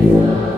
Yeah.